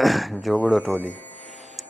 જોગડો ટોલી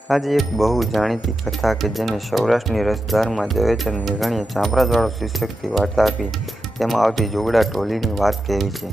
આજે એક બહુ જાણીતી કથા કે જેને સૌરાષ્ટ્રની રસધારમાં ઝવેરચંદ મેઘાણીએ ચાંપરાજવાળો શીર્ષકથી વાર્તા આપી, તેમાં આવતી જોગડા ટોલીની વાત કહેવી છે.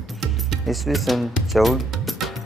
ઈસવીસન ચૌદ,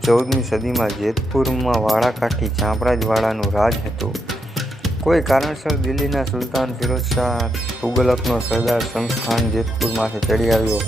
ચૌદમી સદીમાં જેતપુરમાં વાળાકાઠી ચાંપરાજવાળાનું રાજ હતું. કોઈ કારણસર દિલ્હીના સુલતાન ફિરોઝશાહ તુગલકનો સરદાર સંસ્થાન જેતપુરમાંથી ચડી આવ્યો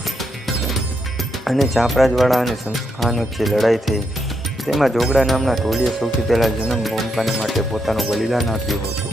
અને ચાંપરાજવાળા અને સંસ્થાન વચ્ચે લડાઈ થઈ. તેમાં જોગડા નામના ટોળીએ સૌથી પહેલા જન્મ ભૂમિકાને માટે પોતાનું બલિદાન આપ્યું હતું.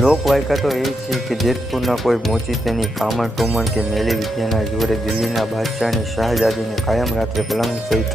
લોકવાયકા તો એ છે કે જેતપુરના કોઈ મોચી તેની કામણ ટોમણ કે મેલી વિદ્યાના જોરે દિલ્હીના બાદશાહની શાહજાદીને કાયમ રાત્રે પલંગ સહિત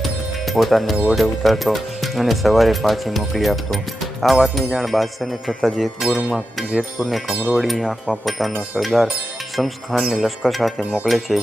પોતાને ઓરડે ઉતારતો અને સવારે પાછી મોકલી આપતો. આ વાતની જાણ બાદશાહને થતાં જેતપુરમાં, જેતપુરને કમરોળી આંખમાં પોતાના સરદાર શમસખાનને લશ્કર સાથે મોકલે છે.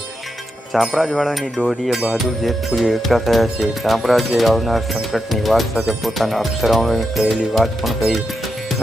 ચાંપરાજવાળાની દોરીએ બહાદુર જેતપુરીઓ એકઠા થયા છે. ચાંપરાજે આવનાર સંકટની વાત સાથે પોતાના અપ્સરાઓને કહેલી વાત પણ કહી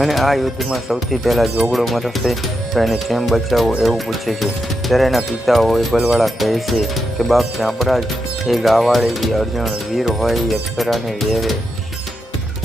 અને આ યુદ્ધમાં સૌથી પહેલાં જોગડો મરશે તો એને કેમ બચાવવો એવું પૂછે છે. ત્યારે એના પિતા ઓયબલવાળા કહે છે કે, બાપ ચાંપરાજ એ ગાવાળે એ અર્જણ વીર હોય એ અપ્સરાને વેરે.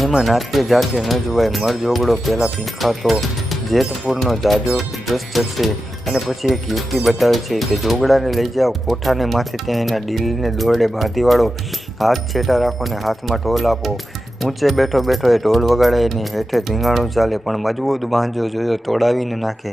એમાં નાટ્ય જાત્ય ન જોવાય મર જોગડો પહેલાં પીંખાતો. જેતપુરનો જાજો જસ જશે અને પછી એક યુક્તિ બતાવે છે કે જોગડાને લઈ જાઓ, કોઠાને માથે ત્યાં એના ડીલને દોરડે બાંધીવાળો હાથ છેટા રાખો ને હાથમાં ઢોલ આપો. ઊંચે બેઠો બેઠો એ ઢોલ વગાડે એની હેઠે ધીંગાણું ચાલે, પણ મજબૂત બાંધજો જોજો તોડાવીને નાખે.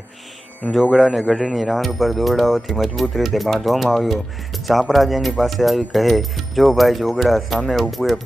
જોગડાને ગઢની રાંગ પર દોરડાઓથી મજબૂત રીતે બાંધવામાં આવ્યો. ચાંપરાજ એની પાસે આવી કહે, જો ભાઈ જોગડા, સામે ઊભું એ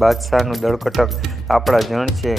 બાદશાહનું દળકટક આપણા જણ છે.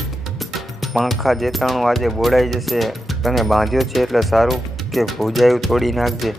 પાંખા જેતાણું આજે બોડાઈ જશે. તને બાંધ્યો છે એટલે સારું કે ભૂજાયું તોડી નાખજે.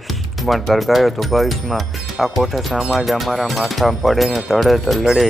પણ તરગાયો તો ભવિષ્યમાં આ કોઠા સામાજ અમારા માથા પડે ને તળે લડે.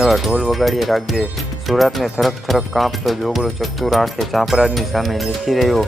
એવા ઢોલ વગાડીએ રાખજે. સુરતને થરક થરક કાંપતો જોગડો ચકતું રાખે. ચાંપરાજની સામે નીકળી રહ્યો.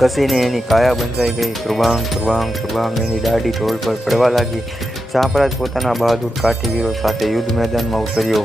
ઘસીને એની કાયા બંધાઈ ગઈ. ત્રુભાંગ ત્રુભાંગ ત્રુભાંગ એની દાઢી ઢોલ પર પડવા લાગી. ચાંપરાજ પોતાના બહાદુર કાઠીવીરો સાથે યુદ્ધ મેદાનમાં ઉતર્યો.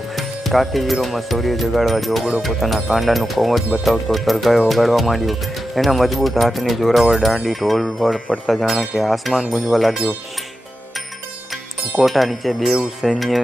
કાઠીવીરોમાં શૌર્ય જગાડવા જોગડો પોતાના કાંડાનું કોમત બતાવતો તરગાયો વગાડવા માંડ્યો. એના મજબૂત હાથની જોરાવર દાંડી, ઢોલ વળ પડતા જાણે કે આસમાન ગુંજવા લાગ્યો. કોઠા નીચે બેઉ સૈન્ય,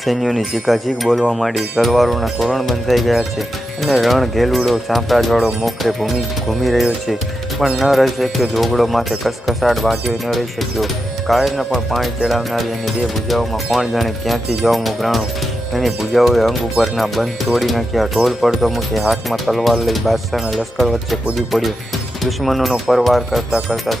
સૈન્યોની ચીકાચીક બોલવા માંડી. તલવારોના તોરણ બંધાઈ ગયા છે અને રણ ઘેલુડો ચાંપરાજવાળો મોખરે ભૂમિ ઘૂમી રહ્યો છે. પણ ન રહી શક્યો જોગડો માથે કસકસાટ બાંધ્યો, ન રહી શક્યો. કાયરને પણ પાણી ચડાવનારી એની બે ભૂજાઓમાં કોણ જાણે ક્યાંથી જવું ઉઘરાણું એની ભૂજાઓએ અંગ ઉપરના બંધ તોડી નાખ્યા. ઢોલ પડતો મૂકી હાથમાં તલવાર લઈ બાદશાહના લશ્કર વચ્ચે કૂદી પડ્યો. દુશ્મનોનો પરવાર કરતાં કરતાં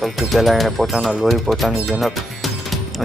સૌથી પહેલાં એણે પોતાના લોહી પોતાની જનક,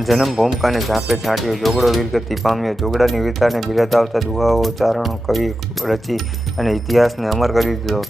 જન્મ ભૂમિકાને ઝાંપે છાંટ્યો. જોગડો વીરગતિ પામ્યો. જોગડાની વીરતાને બિરાદાવતા દુહાઓ, ચારણો, કવિ રચી અને ઇતિહાસને અમર કરી દીધો.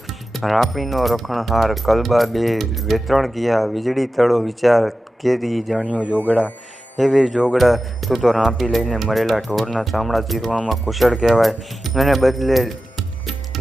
રાપીનો રખણહાર, કલબા બે વેતરણ ગયા વીજળી તળો વિચાર, કેદી જાણ્યો જોગડા. હે વીર જોગડા તું તો રાંપી લઈને મરેલા ઢોરના ચામડા ચીરવામાં કુશળ કહેવાય. અને બદલે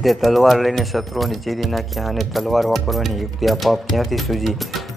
તે તલવાર લઈને શત્રુઓને ચીરી નાખ્યા અને તલવાર વાપરવાની યુક્તિ આપોઆપ ત્યાંથી સૂજી.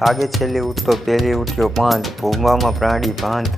આગે છેલ્લી ઉઠતો પહેલી ઉઠ્યો પાંચ ભૂમવામાં પ્રાણી ભાંત,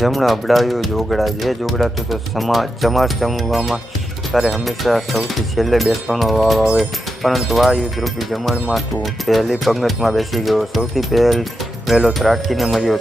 જમણા અબડાવ્યો જોગડા. જે જોગડા તું તો સમા ચમાસ જમવામાં તારે હંમેશા સૌથી છેલ્લે બેસવાનો વાવ આવે. પરંતુ આ યુદ્ધરૂપી જમણમાં તું પહેલી પંગતમાં બેસી ગયો. સૌથી પહેલ વહેલો ત્રાટકીને મર્યો.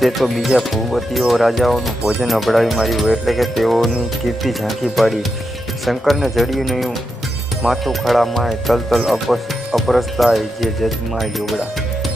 તે તો બીજા ભૂપતિઓ રાજાઓનું ભોજન અભડાવી માર્યું એટલે કે તેઓની કીર્તિ ઝાંખી પાડી. શંકરને જડ્યું નહીં, માથું ખળામાય તલ તલ અપસ, અપરસતાય જે જજમાય જોગડા.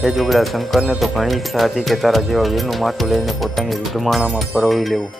એ જોગડા શંકરને તો ઘણી ઈચ્છા હતી કે તારા જેવા વીરનું માથું લઈને પોતાની રૂઢમાણામાં પરોવી લેવું.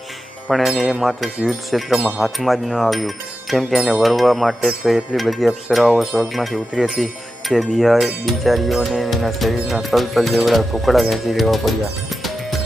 પણ એને એ માથું યુદ્ધ ક્ષેત્રમાં હાથમાં જ ન આવ્યું. કેમ કે એને વરવા માટે તો એટલી બધી અપ્સરાઓ સ્વર્ગમાંથી ઉતરી હતી કે બિચારીઓને એના શરીરના તલતલ જેવડા ટુકડા ખેંચી લેવા પડ્યા.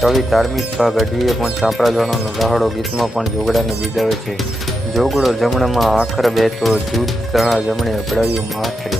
કવિ ધાર્મિક ભાગ ગઢવીએ પણ ચાંપરાજવાળાનો રાહડો ગીતમાં પણ જોગડાને બિદાવે છે. જોગડો જમણામાં આખર બેઠો, જૂથ તણા જમણે અભડાયું માથરે